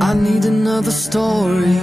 I need another story.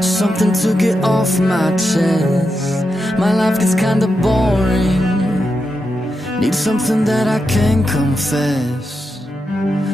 Something to get off my chest. My life gets kinda boring. Need something that I can confess.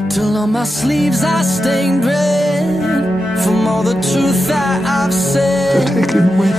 Till on my sleeves I stained red. From all the truth that I've said.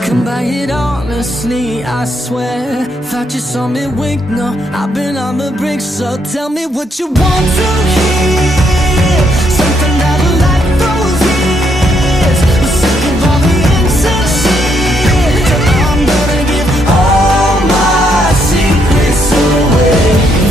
Come by it honestly, I swear. Thought you saw me wink, no, I've been on the brink. So tell me what you want to hear. Something that'll light those years. I'm sick of all the insincere. I'm gonna give all my secrets away.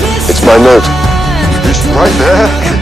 This It's my note. It's right there.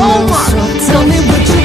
Oh my. Tell me what you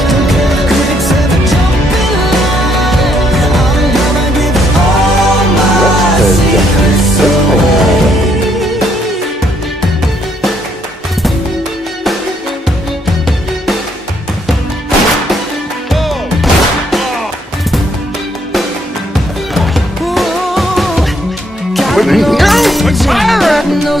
I'm retiring. No.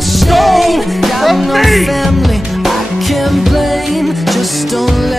Family. I can blame. Just don't.